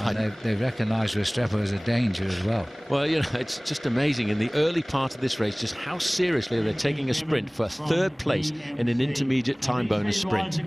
And they've, they've recognised Restrepo as a danger as well. Well, you know, it's just amazing in the early part of this race just how seriously they're taking a sprint for third place in an intermediate time bonus sprint.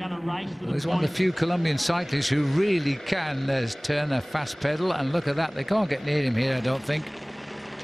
Well, he's one of the few Colombian cyclists who really can uh, turn a fast pedal. And look at that, they can't get near him here, I don't think.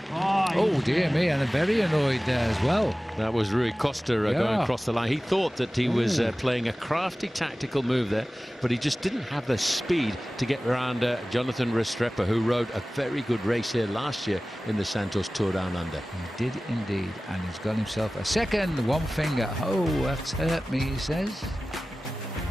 Oh dear me, and very annoyed there as well. That was Rui Costa uh, Yeah. going across the line. He thought that he was uh, playing a crafty tactical move there, but he just didn't have the speed to get around uh, Jonathan Restrepo, who rode a very good race here last year in the Santos Tour Down Under. He did indeed, and he's got himself a second, one finger. Oh, that's hurt me, he says.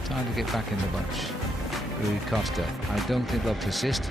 Time to get back in the bunch. Rui Costa. I don't think they'll persist.